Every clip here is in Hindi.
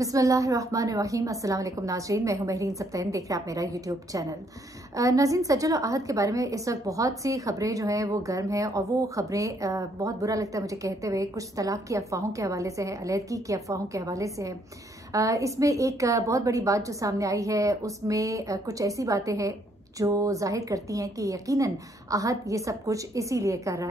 अस्सलाम वालेकुम नाजरीन, मैं हूँ महरीन सप्तैन देख रहे आप मेरा यूट्यूब चैनल नाजीन सज्जल आहद के बारे में इस वक्त बहुत सी खबरें जो हैं, वो गर्म हैं और वो खबरें बहुत बुरा लगता है मुझे कहते हुए। कुछ तलाक की अफवाहों के हवाले से है, अलीहदगी की अफवाहों के हवाले से है। इसमें एक बहुत बड़ी बात जो सामने आई है, उसमें कुछ ऐसी बातें हैं जो ज़ाहिर करती हैं कि यकीनन आहद ये सब कुछ इसीलिए कर रहा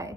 है।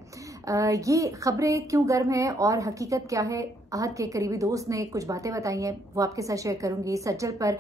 ये खबरें क्यों गर्म है और हकीकत क्या है? आहद के करीबी दोस्त ने कुछ बातें बताई हैं, वो आपके साथ शेयर करूँगी। सज्जल पर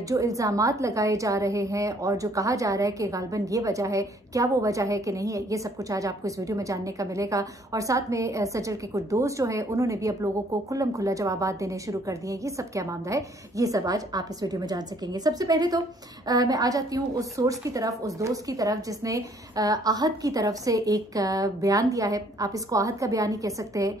जो इल्ज़ाम लगाए जा रहे हैं और जो कहा जा रहा है कि गालबन ये वजह है, क्या वो वजह है कि नहीं है, ये सब कुछ आज आपको इस वीडियो में जानने का मिलेगा। और साथ में सज्जल के कुछ दोस्त जो है, उन्होंने भी अब लोगों को खुल्लम खुल्ला जवाब देने शुरू कर दिए ये सब क्या मामला है, ये सब आज आप इस वीडियो में जान सकेंगे। सबसे पहले तो मैं आ जाती हूँ उस सोर्स की तरफ़, उस दोस्त की तरफ़, जिसने आहद की तरफ़ से एक बयान दिया है। आप इसको आहद का बयान ही कह सकते हैं,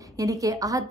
यानी कि आहद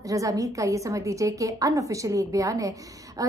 रजामीर का ये समझ लीजिए कि अनऑफिशियली एक बयान है।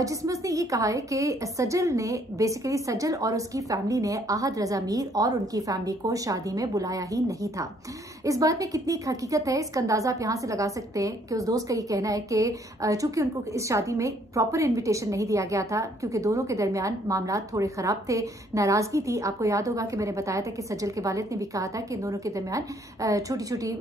जिसमें उसने ये कहा है कि सजल ने बेसिकली सजल और उसकी फैमिली ने, आहद रजा मीर और उनकी फैमिली को शादी में बुलाया ही नहीं था। इस बात में कितनी हकीकत है, इसका अंदाज़ा आप यहाँ से लगा सकते हैं कि उस दोस्त का ये कहना है कि चूँकि उनको इस शादी में प्रॉपर इन्विटेशन नहीं दिया गया था, क्योंकि दोनों के दरमियान मामला थोड़े खराब थे, नाराज़गी थी। आपको याद होगा कि मैंने बताया था कि सज्जल के वालिद ने भी कहा था कि दोनों के दरमियान छोटी छोटी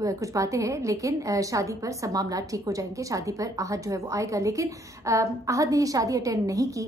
कुछ बातें हैं, लेकिन शादी पर सब मामला ठीक हो जाएँगे, शादी पर आहद जो है वो आएगा, लेकिन आहद ने ये शादी अटेंड नहीं की।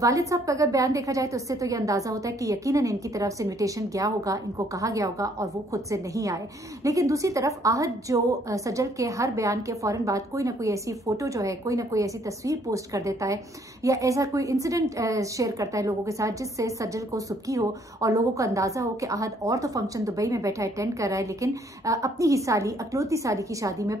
वालिद साहब का अगर बयान देखा जाए तो उससे तो यह अंदाज़ा होता है कि यकीनन इनकी तरफ़ से इन्विटेशन गया होगा, इनको कहा गया होगा और वो खुद से नहीं आए। लेकिन दूसरी तरफ़ आहद जो सज्जल के हर बयान के फ़ौरन बाद कोई ना कोई ऐसी फ़ोटो जो है, कोई ना कोई ऐसी तस्वीर पोस्ट कर देता है या ऐसा कोई इंसिडेंट शेयर करता है लोगों के साथ जिससे सज्जल को सुखी हो और लोगों को अंदाज़ा हो कि आहद और तो फ़ंक्शन दुबई में बैठा अटेंड कर रहा है, लेकिन अपनी ही साली, अकलौती साली की शादी में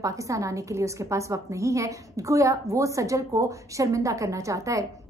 पाकिस्तान आने के लिए उसके पास वक्त नहीं है। गोया वो सज्जल को शर्मिंदा करना चाहता है।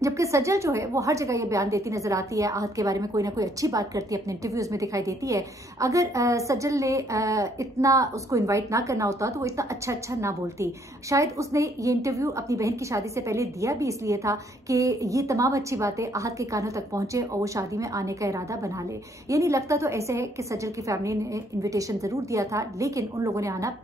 जबकि सज्जल जो है वो हर जगह ये बयान देती नज़र आती है आहत के बारे में कोई ना कोई अच्छी बात करती है अपने इंटरव्यूज़ में दिखाई देती है। अगर सज्जल ने आ, इतना उसको इनवाइट ना करना होता तो वो इतना अच्छा अच्छा ना बोलती। शायद उसने ये इंटरव्यू अपनी बहन की शादी से पहले दिया भी इसलिए था कि ये तमाम अच्छी बातें आहत के कानों तक पहुँचे और वो शादी में आने का इरादा बना ले। ये नहीं लगता तो ऐसे है कि सज्जल की फैमिली ने इन्विटेशन ज़रूर दिया था लेकिन उन लोगों ने आना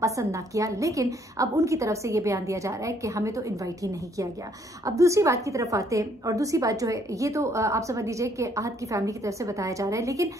पसंद ना किया। लेकिन अब उनकी तरफ़ से ये बयान दिया जा रहा है कि हमें तो इन्वाइट ही नहीं किया गया। अब दूसरी बात की तरफ़ आते और दूसरी बात जो है, ये तो आप समझ लीजिए कि आहत की फैमिली की तरफ़ से बताया जा रहा है। लेकिन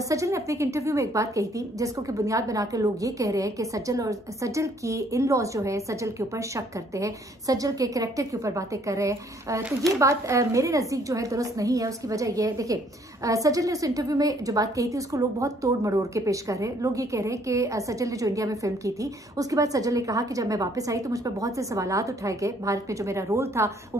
सज्जल ने अपने एक इंटरव्यू में एक बात कही थी, जिसको कि बुनियाद बनाकर लोग ये कह रहे हैं कि सज्जल और सज्जल की इन लॉज जो है सज्जल के ऊपर शक करते हैं सज्जल के करेक्टर के ऊपर बातें कर रहे हैं। तो ये बात मेरे नज़दीक जो है दुरुस्त नहीं है। उसकी वजह यह है देखिये सज्जल ने उस इंटरव्यू में जो बात कही थी, उसको लोग बहुत तोड़ मड़ोड़ के पेश कर रहे हैं। लोग ये कह रहे हैं कि सज्जल ने जो इंडिया में फ़िल्म की थी, उसके बाद सज्जल ने कहा कि जब मैं वापस आई तो मुझ पर बहुत से सवाल उठाए गए। भारत में जो मेरा रोल था, वो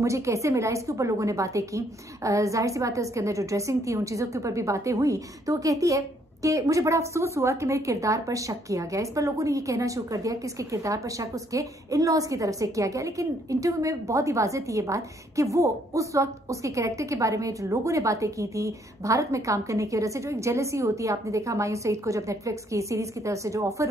मुझे कैसे मिला, इसके ऊपर लोगों ने बातें की। ज़ाहिर सी बात है, उसके अंदर जो ड्रेसिंग थी, उन चीज़ों के ऊपर भी बातें हुई। तो वो कहती है कि मुझे बड़ा अफसोस हुआ कि मेरे किरदार पर शक किया गया। इस पर लोगों ने ये कहना शुरू कर दिया कि इसके किरदार पर शक उसके इन लॉज की तरफ़ से किया गया। लेकिन इंटरव्यू में बहुत ही वाजे थी ये बात कि वो उस वक्त उसके कैरेक्टर के बारे में जो लोगों ने बातें की थी, भारत में काम करने की वजह से जो एक जेलसी होती है, आपने देखा मायूस सईद को जब नेटफ्लिक्स की सीरीज़ की तरफ़ से जो ऑफ़र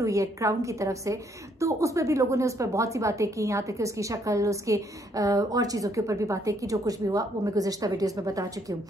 हुई है क्राउन की तरफ़ से तो उस पर भी लोगों ने उस पर बहुत सी बातें की। यहाँ तक उसकी शक्ल, उसके और चीज़ों के ऊपर भी बातें की, जो कुछ भी हुआ, वो मैं गुजशत वीडियोज़ में बता चुकी हूँ।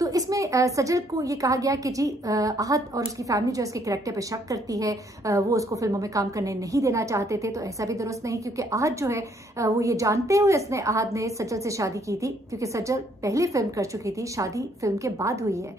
तो इसमें सजल को ये कहा गया कि जी आहत और उसकी फैमिली जो उसके करेक्टर पर शक करती है वो उसको फ़िल्मों में काम करने नहीं देना चाहते थे तो ऐसा भी दुरुस्त नहीं, क्योंकि आहद जो है वो ये जानते हुए इसने आहद ने सज्जल से शादी की थी, क्योंकि सज्जल पहली फ़िल्म कर चुकी थी, शादी फ़िल्म के बाद हुई है।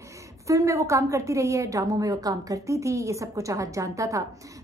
फ़िल्म में वो काम करती रही है, ड्रामों में वो काम करती थी, ये सब कुछ आहद जानता था।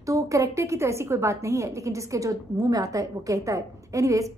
तो करेक्टर की तो ऐसी कोई बात नहीं है, लेकिन जिसके जो मुँह में आता है, वो कहता है। एनीवेज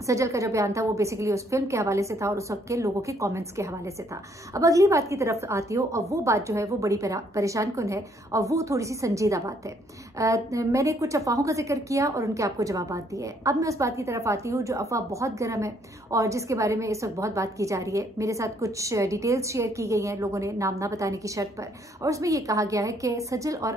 सजल का जो बयान था वो बेसिकली उस फ़िल्म के हवाले से था और उस वक्त के लोगों के कमेंट्स के हवाले से था। अब अगली बात की तरफ़ आती हो और वो बात जो है वो बड़ी परेशान कन है और वो थोड़ी सी संजीदा बात है। आ, मैंने कुछ अफवाहों का ज़िक्र किया और उनके आपको जवाब दिए अब मैं उस बात की तरफ़ आती हूँ जो अफवाह बहुत गर्म है और जिसके बारे में इस वक्त बहुत बात की जा रही है। मेरे साथ कुछ डिटेल्स शेयर की गई हैं लोगों ने नाम ना बताने की शर्त पर। और उसमें यह कहा गया है कि सजल और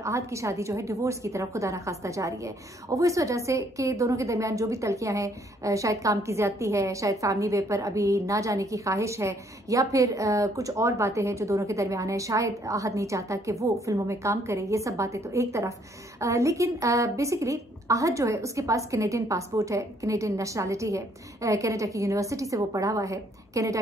आहद की शादी जो है डिवोर्स की तरफ़ खुदा ना जा रही है। और वो इस वजह से कि दोनों के दरमियान जो भी तलकियाँ हैं शायद काम की ज्यादती है शायद फैमिली वे पर अभी ना जाने की ख्वाहिश है या फिर आ, कुछ और बातें हैं जो दोनों के दरमियान है शायद आहद नहीं चाहता कि वो फ़िल्मों में काम करे ये सब बातें तो एक तरफ़। आ, लेकिन बेसिकली आहद जो है उसके पास कैनेडियन पासपोर्ट है कैनेडियन नेशनैलिटी है कनाडा की यूनिवर्सिटी से वो पढ़ा हुआ है कनाडा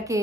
के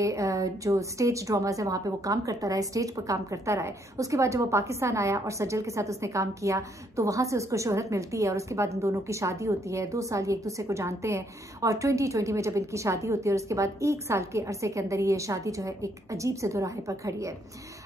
जो स्टेज ड्रामाज है वहाँ पे वो काम करता रहा स्टेज पर काम करता रहा है। उसके बाद जब वो पाकिस्तान आया और सज्जल के साथ उसने काम किया तो वहाँ से उसको शोहरत मिलती है और उसके बाद इन दोनों की शादी होती है दो साल ये एक दूसरे को जानते हैं। और ट्वेंटी ट्वेंटी में जब इनकी शादी होती है और उसके बाद एक साल के अरसे के अंदर ये शादी जो है एक अजीब से दोराहे पर खड़ी है।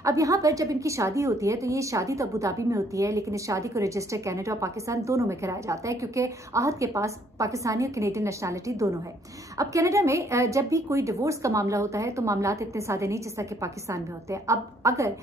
अब यहाँ पर जब इनकी शादी होती है तो ये शादी तो अबूधाबी में होती है, लेकिन इस शादी को रजिस्टर कैनेडा और पाकिस्तान दोनों में कराया जाता है क्योंकि आहत के पास पाकिस्तानी और कैनेडियन नेशनैलिटी दोनों है। अब कनाडा में जब भी कोई डिवोर्स का मामला होता है तो मामला इतने सादे नहीं जिस तरह के पाकिस्तान में होते हैं। अब अगर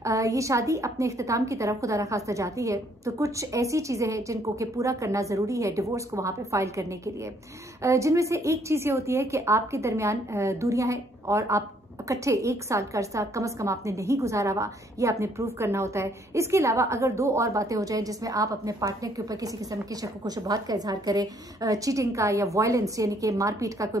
ये शादी अपने अख्ताम की तरफ़ खुदा खास्ता जाती है तो कुछ ऐसी चीज़ें हैं जिनको कि पूरा करना ज़रूरी है डिवोर्स को वहाँ पर फ़ाइल करने के लिए। जिनमें से एक चीज़ ये होती है कि आपके दरमियान दूरियाँ हैं और आप इकट्ठे एक साल का अर्सा कम अज कम आपने नहीं गुजारा हुआ, ये आपने प्रूव करना होता है। इसके अलावा अगर दो और बातें हो जाए जिसमें आप अपने पार्टनर के ऊपर किसी किस्म की शक शुभात का इजहार करें चीटिंग का या वायलेंस यानी कि मारपीट का कोई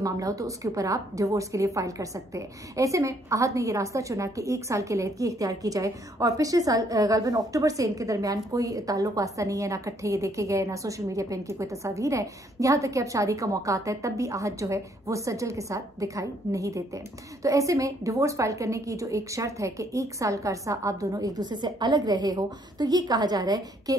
मामला हो तो उसके ऊपर आप डिवोर्स के लिए फ़ाइल कर सकते हैं। ऐसे में आहत ने यह रास्ता चुना कि एक साल के लहती इख्तियार की जाए और पिछले साल गालबन अक्टूबर से इनके दरमियान कोई ताल्लुक वास्ता नहीं है, ना कट्ठे ये देखे गए, ना सोशल मीडिया पर इनकी कोई तस्वीर है। यहाँ तक कि अब शादी का मौका आता है, तब भी आहत जो है वो सज्जल के साथ दिखाई नहीं देते तो ऐसे में डिवोर्स फ़ाइल करने की जो एक शर्त है कि एक साल का अरसा आप दोनों एक दूसरे से अलग रहे हो तो ये कहा जा रहा है कि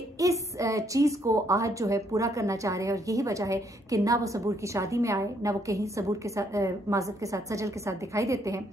इस चीज़ को आज जो है पूरा करना चाह रहे हैं और यही वजह है कि ना वो सबूर की शादी में आए, ना वो कहीं सबूर के साथ माजद के साथ, सजल के साथ दिखाई देते हैं।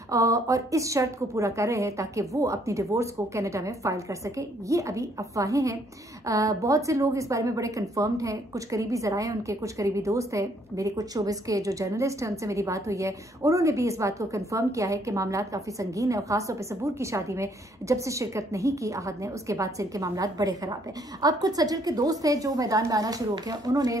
और इस शर्त को पूरा कर रहे हैं ताकि वो अपनी डिवोर्स को कैनेडा में फ़ाइल कर सके। ये अभी अफवाहें हैं। बहुत से लोग इस बारे में बड़े कन्फर्म्ड हैं। कुछ करीबी जराए उनके, कुछ करीबी दोस्त हैं। मेरे कुछ शोबिस के जो जर्नलिस्ट हैं, उनसे मेरी बात हुई है। उन्होंने भी इस बात को कन्फर्म किया है कि मामला काफ़ी संगीन है और खासतौर पर सबूर की शादी में जब से शिरकत नहीं की आहद ने, उसके बाद से इनके मामला बड़े खराब है। अब कुछ सज्जल के दोस्त हैं जो मैदान में आना शुरू हो गया। उन्होंने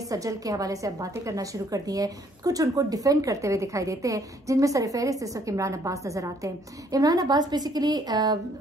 सज्जल के हवाले से अब बातें करना शुरू कर दी है। कुछ उनको डिफेंड करते हुए दिखाई देते हैं, जिनमें सरफहरिस्त इस वक्त इमरान अब्बास नज़र आते हैं। इमरान अब्बास बेसिकली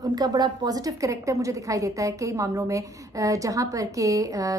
उनका बड़ा पॉजिटिव करेक्टर मुझे दिखाई देता है कई मामलों में जहाँ पर के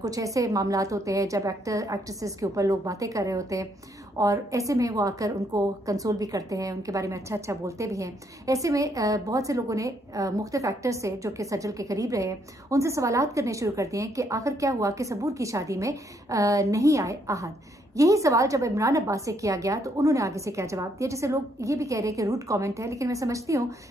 कुछ ऐसे मामला होते हैं जब एक्टर एक्ट्रेसेस के ऊपर लोग बातें कर रहे होते हैं। और ऐसे में वो आकर उनको कंसोल भी करते हैं, उनके बारे में अच्छा अच्छा बोलते भी हैं। ऐसे में बहुत से लोगों ने मुख्त एक्टर से जो कि सज्जल के करीब रहे उनसे सवाल करने शुरू कर दिए कि आखिर क्या हुआ कि सबूर की शादी में नहीं आए आहद यही सवाल जब इमरान अब्बास से किया गया तो उन्होंने आगे से क्या जवाब दिया जैसे लोग ये भी कह रहे हैं कि रूट कमेंट है, लेकिन मैं समझती हूँ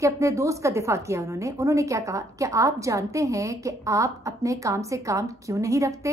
कि अपने दोस्त का दिफा किया उन्होंने। उन्होंने क्या कहा कि आप जानते हैं कि आप अपने काम से काम क्यों नहीं रखते?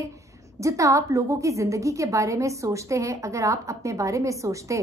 जितना आप लोगों की ज़िंदगी के बारे में सोचते हैं, अगर आप अपने बारे में सोचते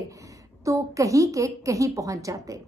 तो कहीं के कहीं पहुँच जाते।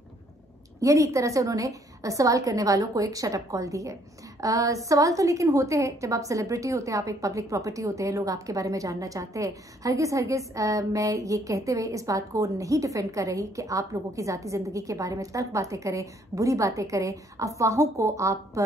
यानी एक तरह से उन्होंने सवाल करने वालों को एक शटअप कॉल दी है। आ, सवाल तो लेकिन होते हैं जब आप सेलिब्रिटी होते हैं आप एक पब्लिक प्रॉपर्टी होते हैं लोग आपके बारे में जानना चाहते हैं हरगिज हरगिज मैं ये कहते हुए इस बात को नहीं डिफेंड कर रही कि आप लोगों की ज़ाती ज़िंदगी के बारे में तर्क बातें करें बुरी बातें करें अफवाहों को आप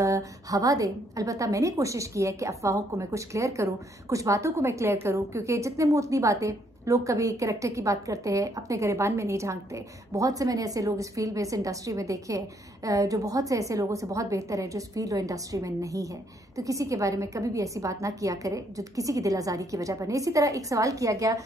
हवा दें। अलबत्त मैंने कोशिश की है कि अफवाहों को मैं कुछ क्लियर करूँ कुछ बातों को मैं क्लियर करूँ क्योंकि जितने मुँह उतनी बातें लोग कभी करेक्टर की बात करते हैं, अपने गरेबान में नहीं झांकते। बहुत से मैंने ऐसे लोग इस फ़ील्ड में, इस इंडस्ट्री में देखे हैं जो बहुत से ऐसे लोगों से बहुत बेहतर है, जो इस फ़ील्ड और इंडस्ट्री में नहीं है। तो किसी के बारे में कभी भी ऐसी बात ना किया करे, जो किसी की दिल आजारी की वजह बने इसी तरह एक सवाल किया गया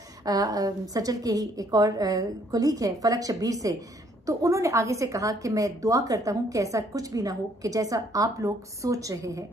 सचल के ही एक और कोलीग है, फलक शब्बीर से। तो उन्होंने आगे से कहा कि मैं दुआ करता हूँ कि ऐसा कुछ भी ना हो कि जैसा आप लोग सोच रहे हैं।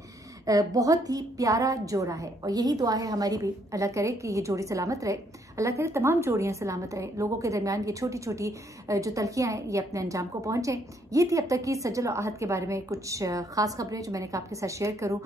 बहुत ही प्यारा जोड़ा है। और यही दुआ है हमारी भी। अल्लाह करे कि ये जोड़ी सलामत रहे। अल्लाह करे तमाम जोड़ियाँ सलामत रहे। लोगों के दरमियान ये छोटी छोटी जो तलखियाँ हैं, ये अपने अंजाम को पहुँचे। ये थी अब तक की सज्जल और आहत के बारे में कुछ खास खबरें जो मैंने कहा आपके साथ शेयर करूँ।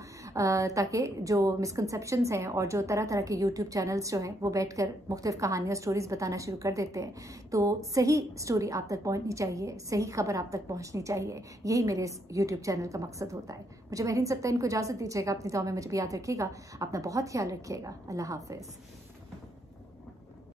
ताकि जो मिसकनसेप्शन हैं और जो तरह तरह के यूट्यूब चैनल्स जो हैं, वो बैठ कर मुख्तफ कहानियाँ स्टोरीज बताना शुरू कर देते हैं। तो सही स्टोरी आप तक पहुँचनी चाहिए, सही खबर आप तक पहुँचनी चाहिए। यही मेरे इस यूट्यूब चैनल का मकसद होता है। मुझे महरीन सत्ता इनको इजाज़त दीजिएगा, अपनी दौ में मुझे भी याद रखिएगा। अपना बहुत ख्याल रखिएगा। अल्लाह हाफिज़।